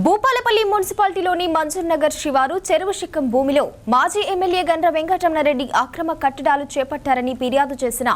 భూపాలపల్లి మున్సిపాలిటీలోని మంజూర్ నగర్ శివారు చెరువు శిక్కం భూమిలో మాజీ ఎమ్మెల్యే గండ్ర వెంకటరమణారెడ్డి అక్రమ కట్టడాలు చేపట్టారని ఫిర్యాదు చేసిన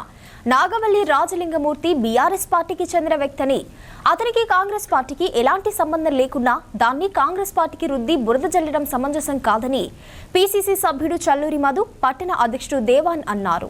నాగవల్లి రాజలింగమూర్తి బీఆర్ఎస్ పార్టీకి చెందిన వ్యక్తిని. అతనికి కాంగ్రెస్ పార్టీకి ఎలాంటి సంబంధం లేకున్నా దాన్ని కాంగ్రెస్ పార్టీకి రుద్ది బురద జల్లడం సమంజసం కాదని పీసీసీ సభ్యుడు చల్లూరి మధు పట్టణ అధ్యక్షుడు దేవాన్ అన్నారు.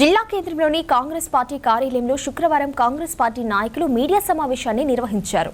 జిల్లా కేంద్రంలోని కాంగ్రెస్ పార్టీ కార్యాలయంలో శుక్రవారం కాంగ్రెస్ పార్టీ నాయకులు మీడియా సమావేశాన్ని నిర్వహించారు.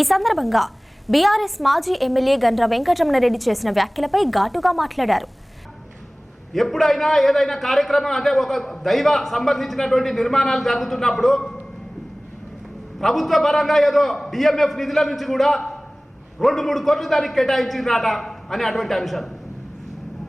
ఈ సందర్భంగా బీఆర్ఎస్ మాజీ ఎమ్మెల్యే గండ్ర వెంకటరమణారెడ్డి చేసిన వ్యాఖ్యలపై ఘాటుగా మాట్లాడారు. ఎప్పుడైనా ఏదైనా కార్యక్రమం అంటే ఒక దైవ సంబంధించినటువంటి నిర్మాణాలు జరుగుతున్నప్పుడు ప్రభుత్వ పరంగా ఏదో డిఎంఎఫ్ నిధుల నుంచి కూడా రెండు మూడు కోట్లు దానికి కేటాయించిందట అనే అటువంటి అంశం.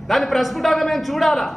దాన్ని ప్రస్ఫుటంగా మేము చూడాలా?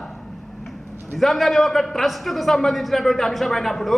నిజంగానే ఒక ట్రస్ట్కు సంబంధించినటువంటి అంశమైనప్పుడు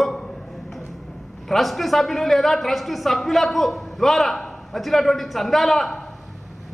ట్రస్ట్ సభ్యులు లేదా ట్రస్ట్ సభ్యులకు ద్వారా వచ్చినటువంటి చందాల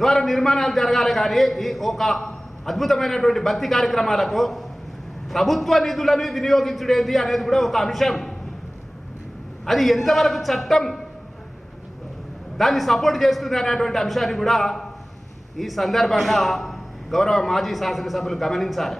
ద్వారా నిర్మాణాలు జరగాలి కానీ ఈ ఒక అద్భుతమైనటువంటి భక్తి కార్యక్రమాలకు ప్రభుత్వ నిధులను వినియోగించడేది అనేది కూడా ఒక అంశం. అది ఎంతవరకు చట్టం దాన్ని సపోర్ట్ చేస్తుంది అనేటువంటి అంశాన్ని కూడా ఈ సందర్భంగా గౌరవ మాజీ శాసనసభ్యులు గమనించాలి.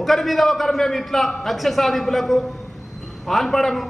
ఒకరి మీద ఒకరు మేము ఇట్లా కక్ష సాధింపులకు పాల్పడము.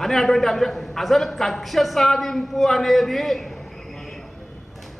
అనేటువంటి అంశం. అసలు కక్ష సాధింపు అనేది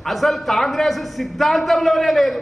అసలు కాంగ్రెస్ సిద్ధాంతంలోనే లేదు.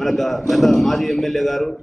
మన గ- గత మాజీ ఎమ్మెల్యే గారు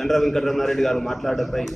గండ్ర వెంకటరమణారెడ్డి గారు మాట్లాడటంపై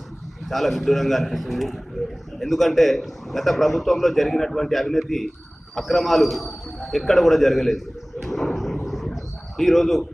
చాలా విడ్డూరంగా అనిపిస్తుంది. ఎందుకంటే గత ప్రభుత్వంలో జరిగినటువంటి అవినీతి అక్రమాలు ఎక్కడ కూడా జరగలేదు. ఈరోజు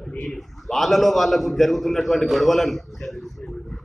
వాళ్ళలో వాళ్ళకు జరుగుతున్నటువంటి గొడవలను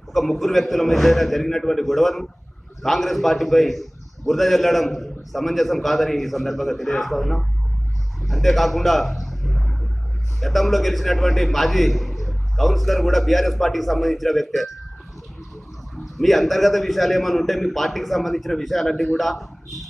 ఒక ముగ్గురు వ్యక్తుల మధ్య జరిగినటువంటి గొడవను కాంగ్రెస్ పార్టీపై బురద జల్లడం సమంజసం కాదని ఈ సందర్భంగా తెలియజేస్తా ఉన్నాం. అంతేకాకుండా గతంలో గెలిచినటువంటి మాజీ కౌన్సిలర్ కూడా బీఆర్ఎస్ పార్టీకి సంబంధించిన వ్యక్తే. మీ అంతర్గత విషయాలు ఏమైనా ఉంటే మీ పార్టీకి సంబంధించిన విషయాలన్నీ కూడా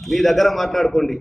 మీ దగ్గర మాట్లాడుకోండి.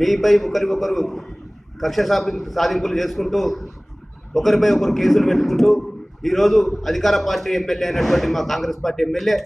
మీపై ఒకరికొకరు కక్ష సాధింపులు చేసుకుంటూ ఒకరిపై ఒకరు కేసులు పెట్టుకుంటూ ఈరోజు అధికార పార్టీ ఎమ్మెల్యే అయినటువంటి మా కాంగ్రెస్ పార్టీ ఎమ్మెల్యే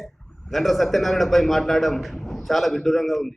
గండ్ర సత్యనారాయణపై మాట్లాడడం చాలా విడ్డూరంగా ఉంది.